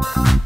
Wow.